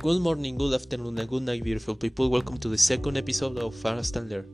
Good morning, good afternoon, and good night, beautiful people. Welcome to the second episode of Fast and Learn,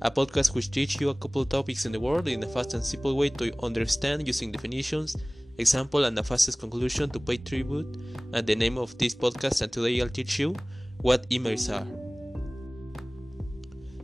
a podcast which teaches you a couple topics in the world in a fast and simple way to understand using definitions, example, and the fastest conclusion to pay tribute. And the name of this podcast, and today I'll teach you what emails are.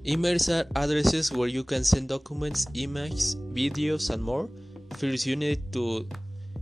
Emails are addresses where you can send documents, images, videos, and more. First, you need to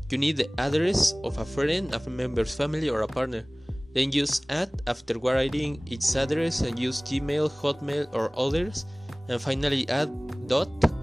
you need the address of a friend, a member's family, or a partner. Then use at after writing its address and use Gmail, Hotmail, or others. And finally add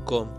.com,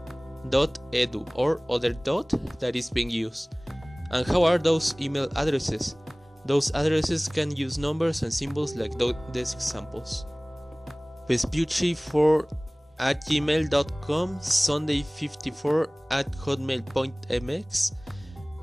.edu, or other dot that is being used. And how are those email addresses? Those addresses can use numbers and symbols like these examples. Vespucci4 at gmail.com, Sunday54 at hotmail.mx,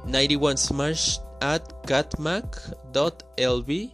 91 smash at catmac.lv,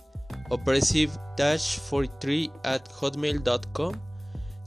oppressive-43 at hotmail.com,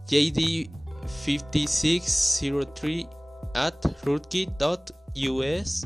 jd5603 at rootkit.us,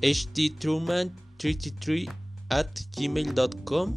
hdtruman33 at gmail.com,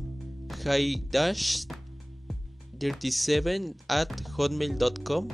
high-37 at hotmail.com,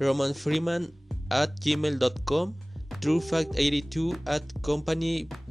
roman freeman at gmail.com, truefact82 at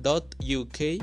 company.uk,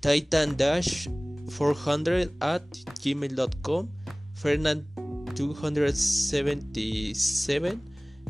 titan-400 at gmail.com, fernand277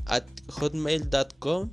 at hotmail.com,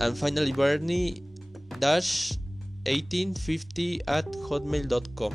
and finally bernie-1850 at hotmail.com.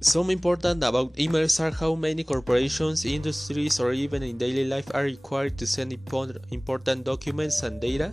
Some important about emails are how many corporations, industries, or even in daily life are required to send important documents and data.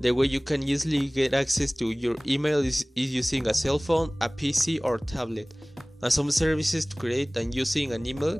The way you can easily get access to your email is, is using a cell phone, a PC, or tablet. And some services to create and using an email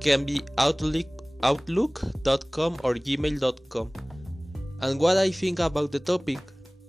can be Outlook, Outlook.com or Gmail.com. And what I think about the topic,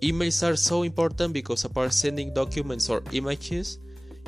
emails are so important because apart sending documents or images,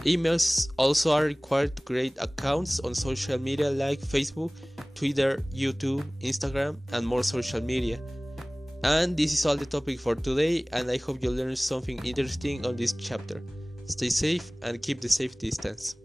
emails also are required to create accounts on social media like Facebook, Twitter, YouTube, Instagram, and more social media. And this is all the topic for today, and I hope you learned something interesting on this chapter. Stay safe and keep the safe distance.